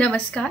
नमस्कार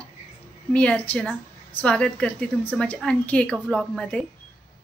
मी अर्चना. स्वागत करते तुमचं माझ्या आणखी एका व्लॉगमध्ये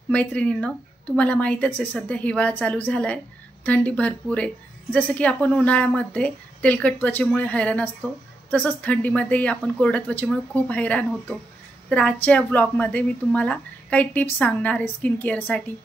मैत्रिणींनो तुम्हाला माहीतच आहे सध्या हिवाळा चालू झाला आहे थंडी भरपूर आहे. जसं की आपण उन्हाळ्यामध्ये तेलकट त्वचेमुळे हैराण असतो तसंच थंडीमध्येही आपण कोरड्या त्वचेमुळे खूप हैराण होतो. तर आजच्या या व्लॉगमध्ये मी तुम्हाला काही टिप्स सांगणार आहे स्किन केअरसाठी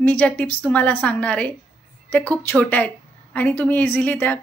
मी ज्या टिप्स तुम्हाला सांगणार आहे त्या खूप छोट्या आहेत आणि तुम्ही इझिली त्या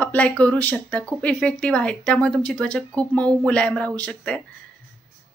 अप्लाय करू शकता. खूप इफेक्टिव्ह आहेत. त्यामुळे तुमची त्वचा खूप मऊ मुलायम राहू शकते.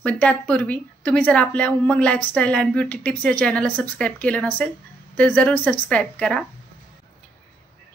पण त्यातपूर्वी तुम्ही जर आपल्या Umang lifestyle and beauty tips या चॅनलला सबस्क्राईब केलं नसेल तर जरूर सबस्क्राईब करा.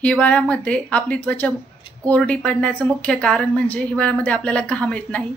हिवाळ्यामध्ये आपली त्वचा कोरडी पडण्याचं मुख्य कारण म्हणजे हिवाळ्यामध्ये आपल्याला घाम येत नाही.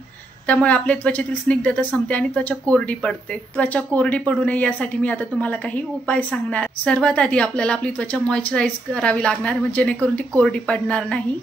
त्यामुळे आपल्या त्वचेतील स्निग्धता संपते आणि त्वचा कोरडी पडते. त्वचा कोरडी पडू नये यासाठी मी आता तुम्हाला काही उपाय सांगणार. सर्वात आधी आपल्याला आपली त्वचा मॉइश्चराईज करावी लागणार म्हणजे जेणेकरून ती कोरडी पडणार नाही.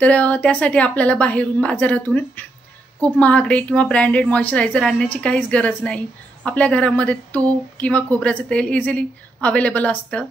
तर त्यासाठी आपल्याला बाहेरून बाजारातून खूप महागडे किंवा ब्रँडेड मॉइश्चरायझर आणण्याची काहीच गरज नाही. आपल्या घरामध्ये तूप किंवा खोबऱ्याचं तेल इझिली अवेलेबल असतं.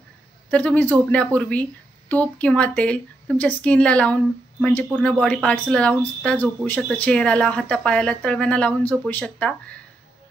तर तुम्ही झोपण्यापूर्वी तूप किंवा तेल तुमच्या स्किनला लावून म्हणजे पूर्ण बॉडी पार्ट्सला लावून सुद्धा झोपू शकता. चेहऱ्याला हातापायाला तळव्यांना लावून झोपू शकता.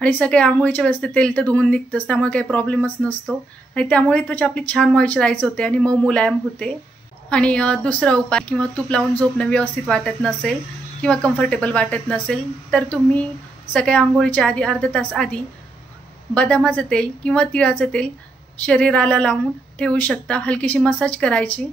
आणि सगळे आंघोळीच्या वेळेस ते तेल तर धुवून निघतंच त्यामुळे काही प्रॉब्लेमच नसतो. आणि त्यामुळे त्वचा आपली छान मॉइश्चराईज होते आणि मऊ मुलायम होते. आणि दुसरा उपाय किंवा तूप लावून झोपणं व्यवस्थित वाटत नसेल किंवा कम्फर्टेबल वाटत नसेल तर तुम्ही सगळ्या आंघोळीच्या आधी अर्धा तास आधी बदामाचं तेल किंवा तिळाचं तेल शरीराला लावून ठेवू शकता. हलकीशी मसाज करायची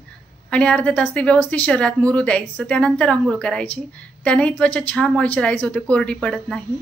आणि अर्धा तास ते व्यवस्थित शरीरात मुरू द्यायचं. त्यानंतर आंघोळ करायची. त्यानेही त्वचा छान मॉइश्चराईज होते कोरडी पडत नाही.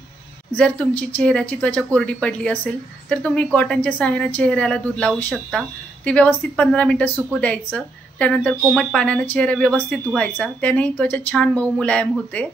जर तुमची चेहऱ्याची त्वचा कोरडी पडली असेल तर तुम्ही कॉटनच्या सहाय्यानं चेहऱ्याला दूध लावू शकता. ते व्यवस्थित पंधरा मिनटं सुकू द्यायचं. त्यानंतर कोमट पाण्यानं चेहरा व्यवस्थित धुवायचा. त्यानेही त्वचा छान मऊ मुलायम होते.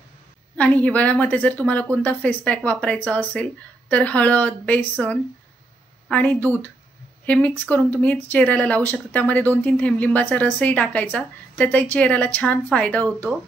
आणि हिवाळ्यामध्ये जर तुम्हाला कोणता फेस पॅक वापरायचा असेल तर हळद बेसन आणि दूध हे मिक्स करून तुम्ही चेहऱ्याला लावू शकता. त्यामध्ये दोन तीन थेंब लिंबाचा रसही टाकायचा. त्याचाही चेहऱ्याला छान फायदा होतो.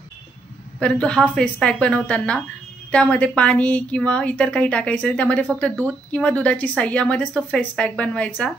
परंतु हा फेस पॅक बनवताना त्यामध्ये पाणी किंवा इतर काही टाकायचं नाही. त्यामध्ये फक्त दूध किंवा दुधाची साह्यामध्येच तो फेस पॅक बनवायचा.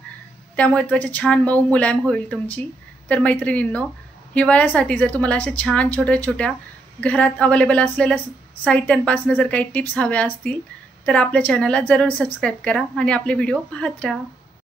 त्यामुळे त्वचा छान मऊ मुलायम होईल तुमची. तर मैत्रिणींनो हिवाळ्यासाठी जर तुम्हाला अशा छान छोट्या छोट्या घरात अवेलेबल असलेल्या साहित्यांपासून जर काही टिप्स हव्या असतील तर आपल्या चॅनलला जरूर सबस्क्राईब करा आणि आपले व्हिडिओ पाहत राहा.